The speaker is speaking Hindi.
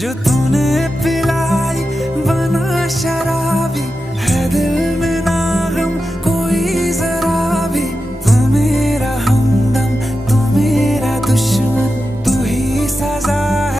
जो तूने पिला